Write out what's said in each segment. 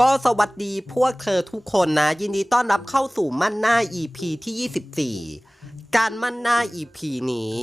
ก็สวัสดีพวกเธอทุกคนนะ ยินดีต้อนรับเข้าสู่มั่นหน้า EP ที่ 24 การมั่นหน้า EP นี้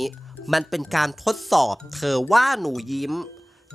มันเป็นการทดสอบเธอว่าหนูยิ้ม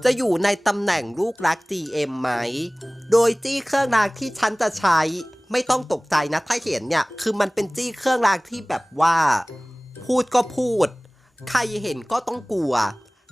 จะอยู่ในตำแหน่งลูกรัก GM ไหม โดยจี้เครื่องรางที่ฉันจะใช้ ไม่ต้องตกใจนะ ถ้าเห็นเนี่ย คือมันเป็นจี้เครื่องรางที่แบบว่า พูดก็พูด ใครเห็นก็ต้องกลัว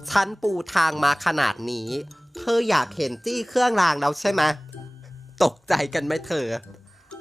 ฉันปูทางมาขนาดนี้ เธออยากเห็นจี้เครื่องรางแล้วใช่ไหม ตกใจกันไหมเธอ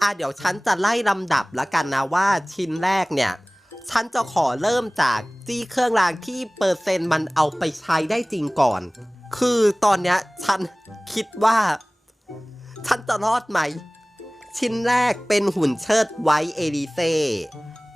อะเดี๋ยวฉันจะไล่ลำดับล้วกันนะว่าชิ้นแรกเนี่ย ฉันจะขอเริ่มจากจี้เครื่องรางที่เปอร์เซ็นต์มันเอาไปใช้ได้จริงก่อน คือตอนเนี้ยฉันคิดว่า ฉันจะรอดไหม ชิ้นแรกเป็นหุ่นเชิดไว้เอลิเซ่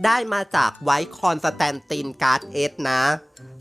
ได้มาจากไว้คอนสแตนตินการ์ดเอสนะ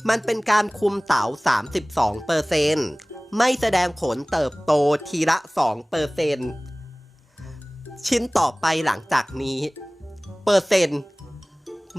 มันเป็นการคุมเต๋า32เปอร์เซน ไม่แสดงผลเติบโตทีละ 2เปอร์เซนชิ้นต่อไปหลังจากนี้ เปอร์เซนต์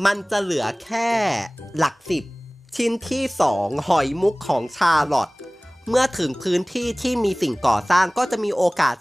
มันจะเหลือแค่หลักสิบ ชิ้นที่ 2 หอยมุกของชาลอตเมื่อถึงพื้นที่ที่มีสิ่งก่อสร้างก็จะมีโอกาส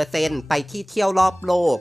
10%ไปที่เที่ยวรอบโลก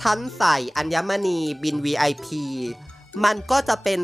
ชั้นใส่อัญมณีบิน VIP มันก็จะเป็น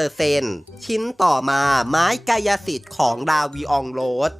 12%ชิ้นต่อมาไม้กายสิทธิ์ของดาวิอองโรด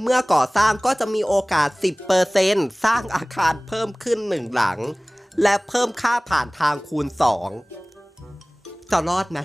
เมื่อก่อสร้างก็จะมีโอกาส 10%สร้างอาคารเพิ่มขึ้นหนึ่งหลัง และเพิ่มค่าผ่านทางคูณ 2 จะรอดไหม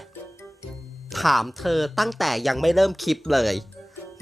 ถามเธอตั้งแต่ยังไม่เริ่มคลิปเลย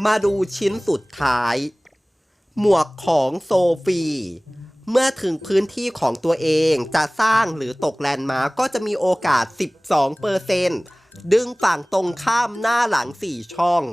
มาดูชิ้นสุดท้าย หมวกของโซฟี เมื่อถึงพื้นที่ของตัวเองจะสร้างหรือตกแลนด์มาร์กก็จะมีโอกาส 12%ดึงฝั่งตรงข้ามหน้าหลัง 4 ช่อง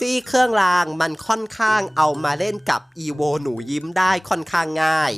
จี้เครื่องรางมันค่อนข้างเอามาเล่นกับอีโวหนูยิ้มได้ค่อนข้างง่าย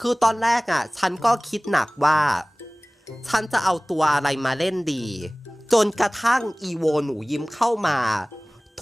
คือตอนแรกอะ ฉันก็คิดหนักว่า ฉันจะเอาตัวอะไรมาเล่นดี จนกระทั่งอีโวหนูยิ้มเข้ามา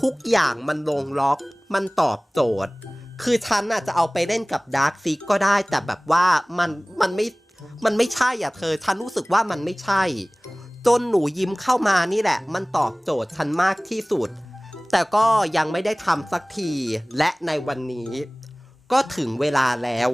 ทุกอย่างมันลงล็อก มันตอบโจทย์ คือฉันน่ะจะเอาไปเล่นกับดาร์คซิกก็ได้ แต่แบบว่ามันมันไม่มันไม่ใช่อะเธอ ฉันรู้สึกว่ามันไม่ใช่ จนหนูยิ้มเข้ามานี่แหละ มันตอบโจทย์ฉันมากที่สุด แต่ก็ยังไม่ได้ทำสักที และในวันนี้ ก็ถึงเวลาแล้ว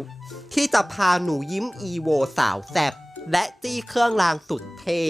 ที่จะพาหนูยิ้มอีโวสาวแซบและจี้เครื่องรางสุดเท่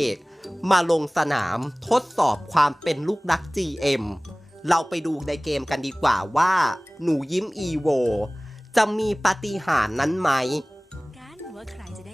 มาลงสนามทดสอบความเป็นลูกนัก GM เราไปดูในเกมกันดีกว่าว่า หนูยิ้มอีโว จะมีปาฏิหาริย์นั้นไหม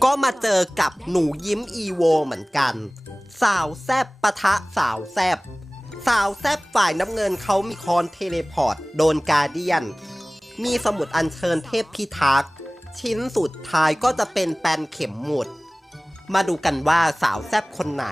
ก็มาเจอกับหนูยิ้มอีโวเหมือนกัน สาวแซบปะทะสาวแซบ สาวแซบฝ่ายน้ำเงินเขามีคอนเทเลพอร์ต โดนการเดียน มีสมุดอัญเชิญเทพพิทักษ์ ชิ้นสุดท้ายก็จะเป็นแปนเข็มหมุด มาดูกันว่าสาวแซบคนไหน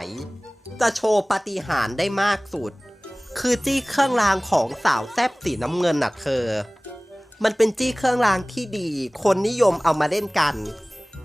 จะโชว์ปฏิหารได้มากสุด คือจี้เครื่องรางของสาวแซบสีน้ำเงินน่ะเธอ มันเป็นจี้เครื่องรางที่ดี คนนิยมเอามาเล่นกัน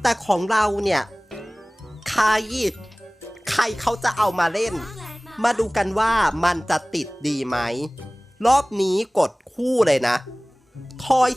แต่ของเราเนี่ยใครใครเขาจะเอามาเล่น มาดูกันว่ามันจะติดดีไหม รอบนี้กดคู่เลยนะ ทอย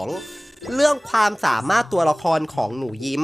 12 เรื่องความสามารถตัวละครของหนูยิ้ม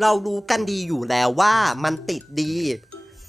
เรารู้กันดีอยู่แล้วว่ามันติดดี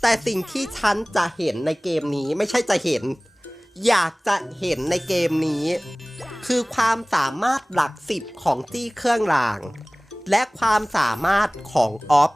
แต่สิ่งที่ฉันจะเห็นในเกมนี้ไม่ใช่จะเห็น อยากจะเห็นในเกมนี้ คือความสามารถหลักสิบของจี้เครื่องราง และความสามารถของออฟ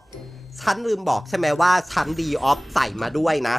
ฉันลืมบอกใช่ไหมว่าฉันดีออฟใส่มาด้วยนะ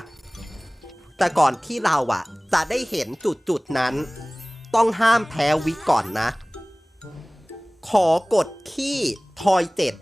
แต่ก่อนที่เราอะจะได้เห็นจุดจุดนั้น ต้องห้ามแพ้วิก่อนนะ ขอกดที่ทอยเจ็ด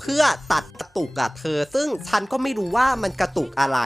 เพื่อตัดกระตุกอะเธอ ซึ่งฉันก็ไม่รู้ว่ามันกระตุกอะไร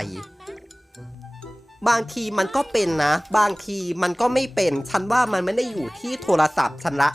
บางทีมันก็เป็นนะ บางทีมันก็ไม่เป็น ฉันว่ามันไม่ได้อยู่ที่โทรศัพท์ฉันละ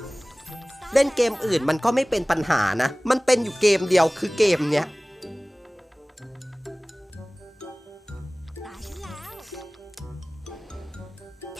เล่นเกมอื่นมันก็ไม่เป็นปัญหานะ มันเป็นอยู่เกมเดียวคือเกมเนี้ย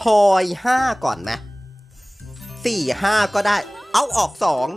ทอยห้าก่อนไหมสี่ห้าก็ได้ เอาออกสอง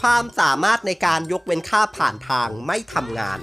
ความสามารถในการยกเว้นค่าผ่านทางไม่ทำงาน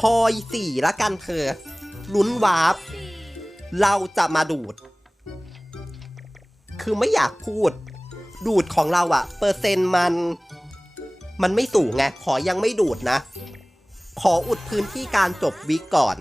ทอยสี่ละกันเธอ ลุ้นวาร์ปเราจะมาดูด คือไม่อยากพูด ดูดของเราอะเปอร์เซ็นต์มัน มันไม่สูงไง ขอยังไม่ดูดนะ ขออุดพื้นที่การจบวิกก่อน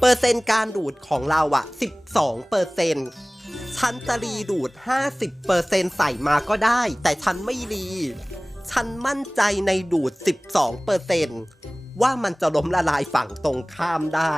เปอร์เซ็นต์การดูดของเราอะ12เปอร์เซ็นต์ฉันจะรีดูด 50%ใส่มาก็ได้ แต่ฉันไม่รีฉันมั่นใจในดูด 12%ว่ามันจะล้มละลายฝั่งตรงข้ามได้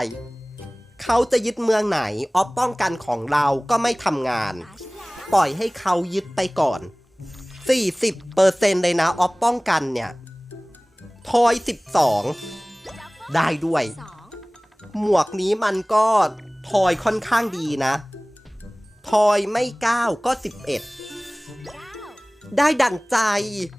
เขาจะยึดเมืองไหนออฟป้องกันของเราก็ไม่ทำงาน ปล่อยให้เขายึดไปก่อน 40%เซนเลยนะออฟป้องกันเนี่ยทอย 12 ได้ด้วย หมวกนี้มันก็ทอยค่อนข้างดีนะ ทอยไม่ 9 ก็ 11เก้าได้ดั่งใจ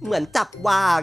เหมือนจับวาง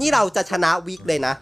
นี่เราจะชนะวิกเลยนะ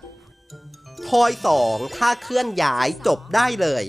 ทอยสองถ้าเคลื่อนย้ายจบได้เลย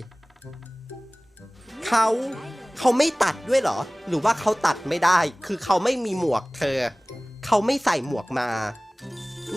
เขาเลยเขาไม่ตัดด้วยเหรอ หรือว่าเขาตัดไม่ได้ คือเขาไม่มีหมวกเธอ เขาไม่ใส่หมวกมา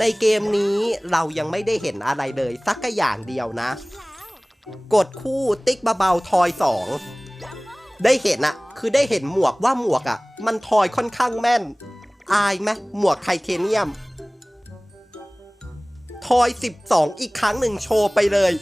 ในเกมนี้เรายังไม่ได้เห็นอะไรเลยสักอย่างเดียวนะ กดคู่ติ๊กเบาๆทอยสองได้เห็นอะคือได้เห็นหมวกว่าหมวกอะมันทอยค่อนข้างแม่น อายไหมหมวกไทเทเนียม ทอย 12 อีกครั้งหนึ่งโชว์ไปเลย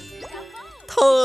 เธอ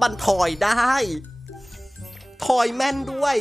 บันทอยได้ ทอยแม่นด้วย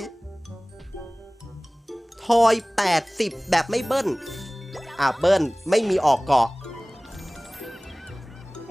ทอย 80 แบบไม่เบิ้ล อะเบิ้ลไม่มีออกเกาะ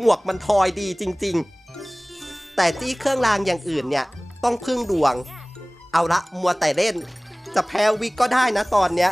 หมวกมันทอยดีจริง ๆ แต่ที่เครื่องรางอย่างอื่นเนี่ย ต้องพึ่งดวง เอาละมัวแต่เล่น จะแพ้วิกก็ได้นะตอนเนี้ย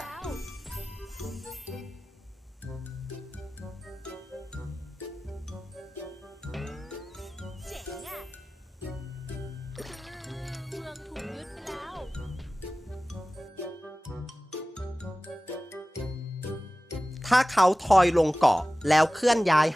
ถ้าเขาทอยลงเกาะแล้วเคลื่อนย้าย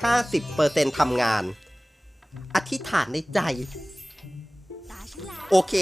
50%ทำงาน อธิษฐานในใจ โอเค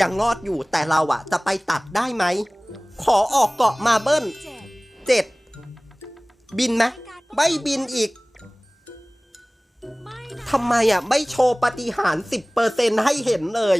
ยังรอดอยู่แต่เราอะจะไปตัดได้ไหม ขอออกเกาะมาเบิ้ลเจ็ด บินไหมไม่บินอีกทำไมอะไม่โชว์ปฏิหาร10%ให้เห็นเลย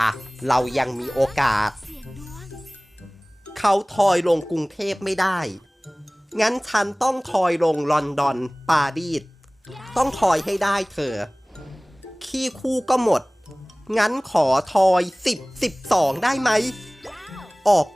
อะ เรายังมีโอกาส เขาทอยลงกรุงเทพไม่ได้ งั้นฉันต้องทอยลงลอนดอนปารีสต้องทอยให้ได้เธอ ขี้คู่ก็หมด งั้นขอทอย10 12ได้ไหม ออก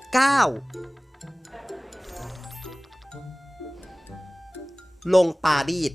9ลงปารีส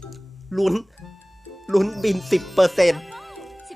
ลุ้น ลุ้นบิน10%เปอร์เซ็นต์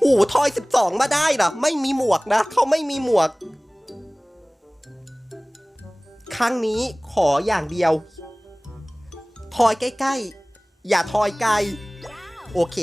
โอ้ทอย12มาได้เหรอ ไม่มีหมวกนะ เขาไม่มีหมวก ครั้งนี้ขออย่างเดียว ทอยใกล้ๆ อย่าทอยไกล โอเค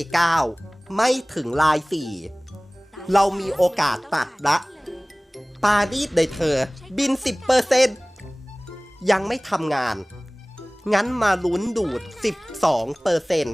9ไม่ถึงลาย4เรามีโอกาสตัดละปารีสเลยเธอ บิน 10%ยังไม่ทำงาน งั้นมาลุ้นดูด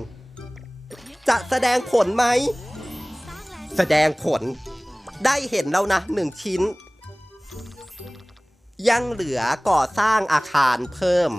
12%จะแสดงผลไหม แสดงผล ได้เห็นแล้วนะหนึ่งชิ้น ยังเหลือก่อสร้างอาคารเพิ่ม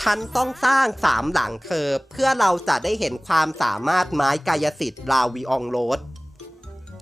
ฉันต้องสร้างสามหลังเธอเพื่อเราจะได้เห็นความสามารถไม้กายสิทธิ์ลาวิองโรส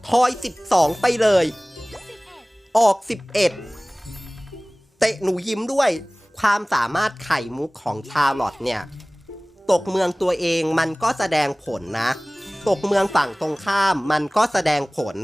ทอย 12 ไปเลยสิบเอ็ดอก 11 เตะหนูยิ้มด้วย ความสามารถไข่มุกของชาร์ลอตเนี่ย ตกเมืองตัวเองมันก็แสดงผลนะ ตกเมืองฝั่งตรงข้าม มันก็แสดงผล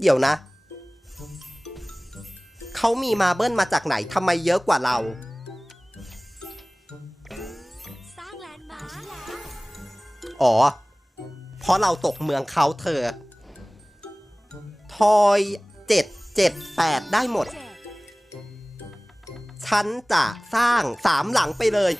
เดี๋ยวนะ เขามีมาเบิ้ลมาจากไหนทำไมเยอะกว่าเราสร้างแลนด์มาร์คฉันแล้วอ๋อ เพราะเราตกเมืองเขาเธอ ทอยเจ็ดเจ็ดแปดได้หมดเจ็ด ฉันจะสร้างสามหลังไปเลย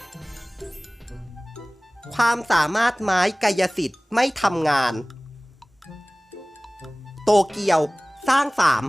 ความสามารถไม้กายสิทธิ์ไม่ทำงาน โตเกียวสร้างสาม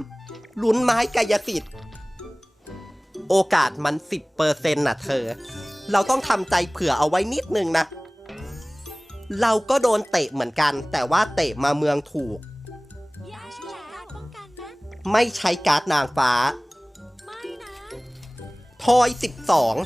ลุ้นไม้กายสิทธิ์ โอกาสมันสิบเปอร์เซ็นต์น่ะเธอ เราต้องทำใจเผื่อเอาไว้นิดนึงนะ เราก็โดนเตะเหมือนกัน แต่ว่าเตะมาเมืองถูก ไม่ใช้การ์ดนางฟ้า ทอย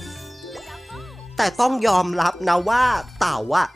12 แต่ต้องยอมรับนะว่าเต่าอะ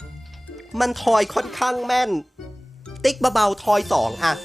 มันทอยค่อนข้างแม่น ติ๊กเบาๆทอย 2อะ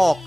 ออก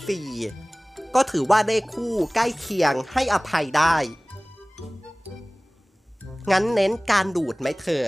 4 ก็ถือว่าได้คู่ใกล้เคียงให้อภัยได้ งั้นเน้นการดูดไหมเธอ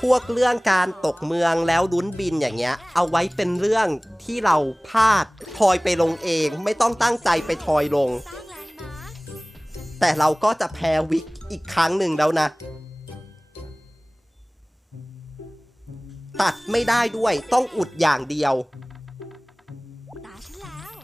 พวกเรื่องการตกเมืองแล้วลุ้นบินอย่างเงี้ย เอาไว้เป็นเรื่องที่เราพลาดทอยไปลงเองไม่ต้องตั้งใจไปทอยลง แต่เราก็จะแพ้วิกอีกครั้งหนึ่งแล้วนะ ตัดไม่ได้ด้วยต้องอุดอย่างเดียวตาฉันแล้ว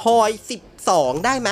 ทอย12ได้ไหม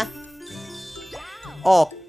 เก้าออก9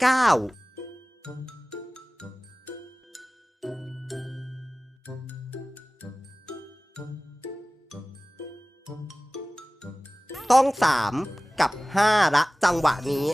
ต้อง3กับ5ละจังหวะนี้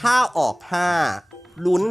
ถ้าออก 5 ลุ้น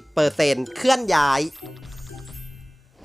50%เคลื่อนย้าย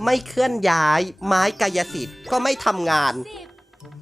ไม่เคลื่อนย้าย ไม้กายสิทธิ์ก็ไม่ทำงาน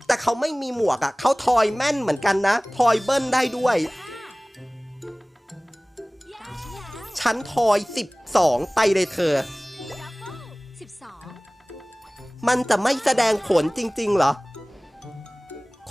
แต่เขาไม่มีหมวกอะ่ะ เขาทอยแม่นเหมือนกันนะ ทอยเบิ้ลได้ด้วย ชั้นทอย 12 ไปเลยเธอ มันจะไม่แสดงผลจริง ๆ เหรอ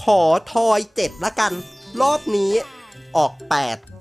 ขอทอย 7 ละกัน รอบนี้ออก 8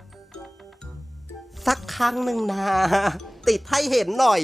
สักครั้งหนึ่งนะ ติดให้เห็นหน่อย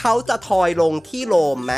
เขาจะทอยลงที่โลมไหม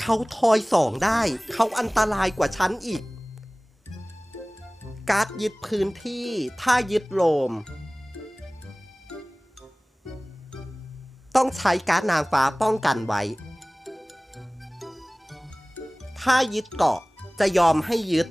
เขาทอยสองได้ เขาอันตรายกว่าฉันอีก การ์ดยึดพื้นที่ ถ้ายึดโลม ต้องใช้การ์ดนางฟ้าป้องกันไว้ ถ้ายึดเกาะจะยอมให้ยึด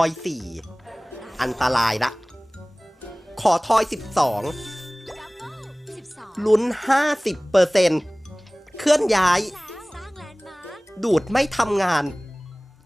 อยสี่อันตรายละ ขอทอย12ดับเบิลสิบสองลุ้น50เปอร์เซนเคลื่อนย้ายแล้วสร้างแลนด์มาร์คดูดไม่ทำงาน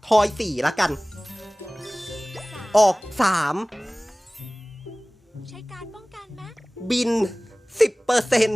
ทอยสี่ละกันสามออกสามใช้การป้องกันไหมบินสิบเปอร์เซน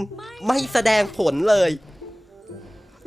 ไม่แสดงผลเลย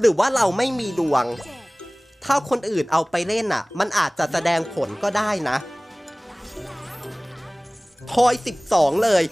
หรือว่าเราไม่มีดวงเจ็ด ถ้าคนอื่นเอาไปเล่นอะ มันอาจจะแสดงผลก็ได้นะทอยสิบสองเลย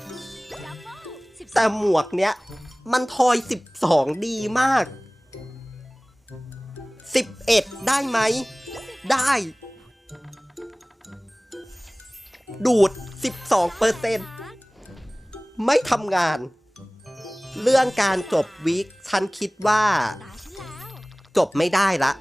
แต่หมวกเนี้ย มันทอยสิบสองดีมากสิบเอ็ดได้ไหม ได้ ดูด 12เปอร์เซนไม่ทำงาน เรื่องการจบวีคฉันคิดว่า จบไม่ได้ละ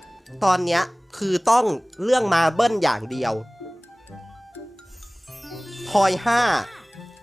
ตอนเนี้ยคือต้องเรื่องมาเบิ้ลอย่างเดียวทอย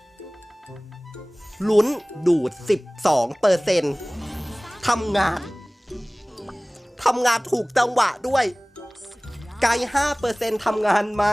5ลุ้นดูด 12เปอร์เซนทำงานทำงานถูกจังหวะด้วย ไกล5เปอร์เซนทำงานไหม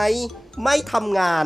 ไม่ทำงาน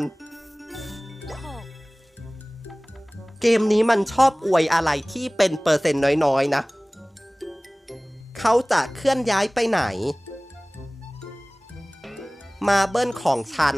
เกมนี้มันชอบอวยอะไรที่เป็นเปอร์เซ็นต์น้อย ๆ นะ เขาจะเคลื่อนย้ายไปไหน มาเบิ้ลของฉัน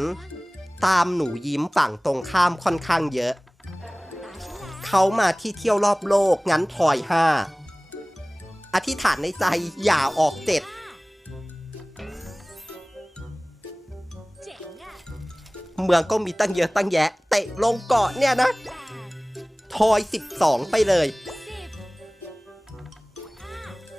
ตามหนูยิ้มฝั่งตรงข้ามค่อนข้างเยอะ เขามาที่เที่ยวรอบโลกงั้นทอยห้าอธิษฐานในใจอย่าออกเจ็ดเมืองก็มีตั้งเยอะตั้งแยะ เตะลงเกาะเนี่ยนะแปดทอย 12 ไปเลย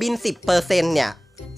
บิน 10%เนี่ย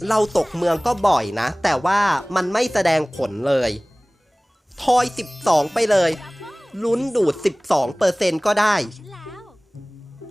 เราตกเมืองก็บ่อยนะ แต่ว่ามันไม่แสดงผลเลย ทอย 12 ไปเลย ลุ้นดูด 12%ก็ได้ฉันแล้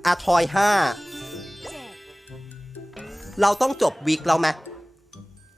อะทอย 5 เราต้องจบวิกแล้วไหม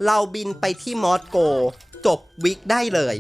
เราบินไปที่มอสโก จบวิกได้เลย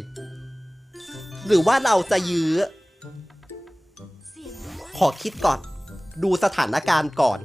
หรือว่าเราจะยื้อเสียงด้วยขอคิดก่อน ดูสถานการณ์ก่อน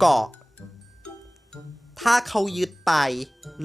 เกาะ ถ้าเขายึดไป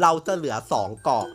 เราจะเหลือสองเกาะ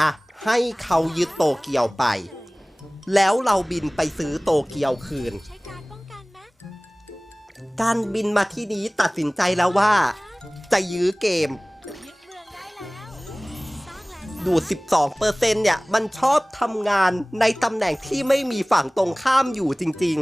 อะ ให้เขายึดโตเกียวไป แล้วเราบินไปซื้อโตเกียวคืน ใช้การป้องกันไหมการบินมาที่นี้ตัดสินใจแล้วว่า จะยื้อเกม ยึดเมืองได้แล้วสร้างแลนด์มาร์คดูด12เปอร์เซ็นเนี่ย มันชอบทำงานในตำแหน่งที่ไม่มีฝั่งตรงข้ามอยู่จริง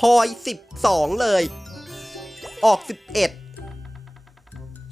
ฉันแล้วทอย 12 เลย ออก 11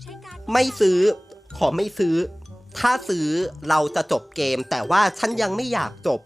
ใช้การไม่ซื้อ ขอไม่ซื้อ ถ้าซื้อเราจะจบเกม แต่ว่าฉันยังไม่อยากจบ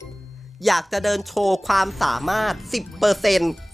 อยากจะเดินโชว์ความสามารถ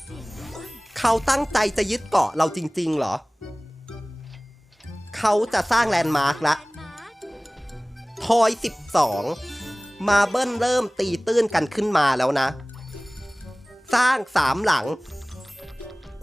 10%เขาตั้งใจจะยึดเกาะเราจริง ๆ เหรอ เขาจะสร้างแลนด์มาร์กละทอย 12 มาเบิ้ลเริ่มตีตื้นกันขึ้นมาแล้วนะ สร้างสามหลัง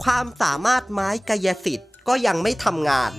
ความสามารถไม้กายสิทธิ์ก็ยังไม่ทำงาน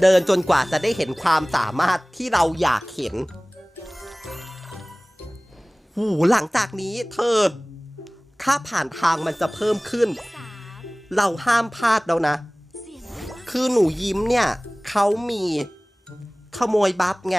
เดินจนกว่าจะได้เห็นความสามารถที่เราอยากเห็นหูหลังจากนี้เธอค่าผ่านทางมันจะเพิ่มขึ้น เราห้ามพลาดแล้วนะ คือหนูยิ้มเนี่ย เขามีขโมยบัฟไง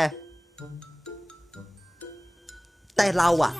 แต่เราอะ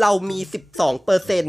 เรามี 12เปอร์เซน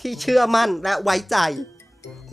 ที่เชื่อมั่นและไว้ใจ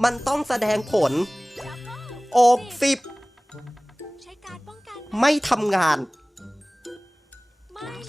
มันต้องแสดงผลออกสิบไม่ทำงาน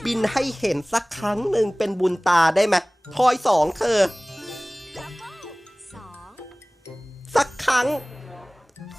บินให้เห็นสักครั้งหนึ่งเป็นบุญตาได้ไหมทอยสองเธอ สักครั้ง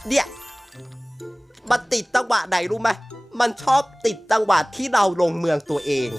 เนี่ยมันติดจังหวะไหนรู้ไหม มันชอบติดจังหวะที่เราลงเมืองตัวเอง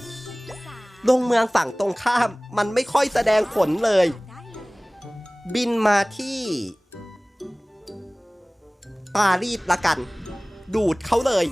ลงเมืองฝั่งตรงข้าม มันไม่ค่อยแสดงผลเลย บินมาที่ปารีสละกัน ดูดเขาเลย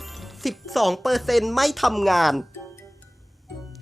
12%ไม่ทำงาน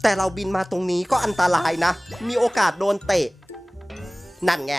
แต่เราบินมาตรงนี้ก็อันตรายนะ มีโอกาสโดนเตะ นั่นไง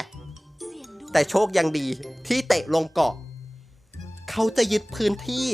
แต่โชคยังดีที่เตะลงเกาะ เขาจะยึดพื้นที่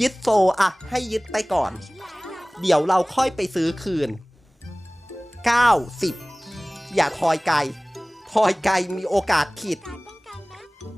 ยึดโซอะให้ยึดไปก่อน เดี๋ยวเราค่อยไปซื้อคืน 90 อย่าทอยไกล ทอยไกลมีโอกาสขีด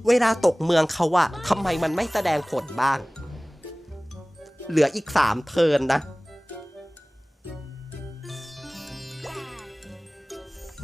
เวลาตกเมืองเขาอะทำไมมันไม่แสดงผลบ้าง เหลืออีกสามเทิร์นนะ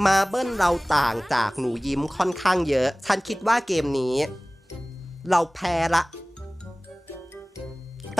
มาเบิ้ลเราต่างจากหนูยิ้มค่อนข้างเยอะ ฉันคิดว่าเกมนี้ เราแพ้ละ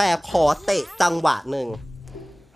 แต่ขอเตะจังหวะหนึ่ง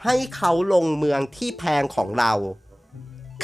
ให้เขาลงเมืองที่แพงของเรา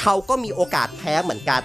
เขาก็มีโอกาสแพ้เหมือนกัน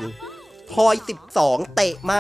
ทอย 12 เตะไหม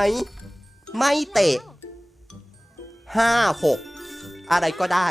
ไม่เตะ 5 6 อะไรก็ได้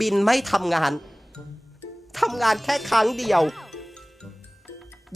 บินไม่ทำงานทำงานแค่ครั้งเดียว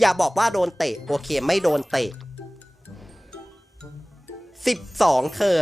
อย่าบอกว่าโดนเตะ โอเคไม่โดนเตะ 12 เธอ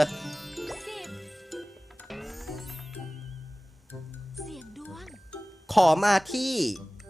ขอมาที่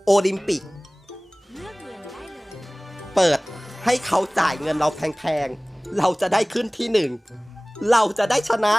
โอลิมปิกเลือกเมืองได้เลยเปิดให้เขาจ่ายเงินเราแพงๆ เราจะได้ขึ้นที่หนึ่ง เราจะได้ชนะ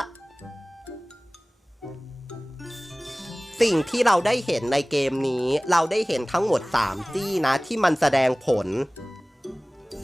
สิ่งที่เราได้เห็นในเกมนี้ เราได้เห็นทั้งหมด 3 จี้นะ ที่มันแสดงผล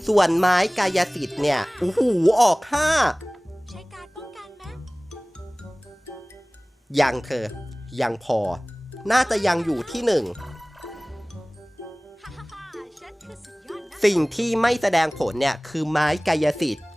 ส่วนไม้กายสิทธิ์เนี่ยโอ้โหออกใช้การป้องกันไหม5ยังเธอ ยังพอ น่าจะยังอยู่ที่หนึ่งฮ่าฮ่าฮ่าฉันคือสุดยอดนะสิ่งที่ไม่แสดงผลเนี่ยคือไม้กายสิทธิ์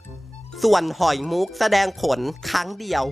ส่วนหอยมุกแสดงผลครั้งเดียว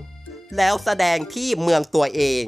แล้วแสดงที่เมืองตัวเอง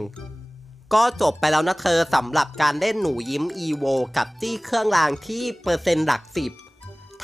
ก็จบไปแล้วนะเธอสำหรับการเล่นหนูยิ้ม EVO กับจี้เครื่องรางที่เปอร์เซ็นต์หลักสิบ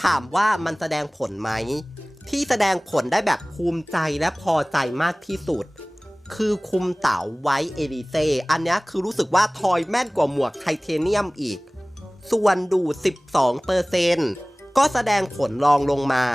ถามว่ามันแสดงผลไหม ที่แสดงผลได้แบบภูมิใจและพอใจมากที่สุด คือคุมเต๋าไว้เอลิเซ อันนี้คือรู้สึกว่าทอยแม่นกว่าหมวกไทเทเนียมอีก ส่วนดู 12เปอร์เซนก็แสดงผลรองลงมา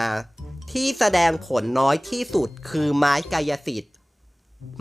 ที่แสดงผลน้อยที่สุดคือไม้กายสิทธิ์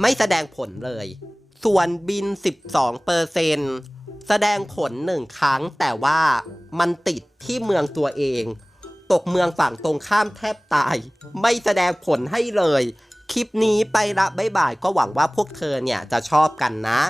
ไม่แสดงผลเลย ส่วนบิน 12เปอร์เซนแสดงผลหนึ่งครั้งแต่ว่ามันติดที่เมืองตัวเอง ตกเมืองฝั่งตรงข้ามแทบตาย ไม่แสดงผลให้เลย คลิปนี้ไปละบ๊ายบายก็หวังว่าพวกเธอเนี่ยจะชอบกันนะ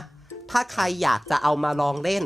ถ้าใครอยากจะเอามาลองเล่น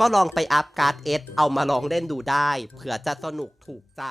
ก็ลองไปอัพการ์ดเอสเอามาลองเล่นดูได้ เผื่อจะสนุกถูกใจ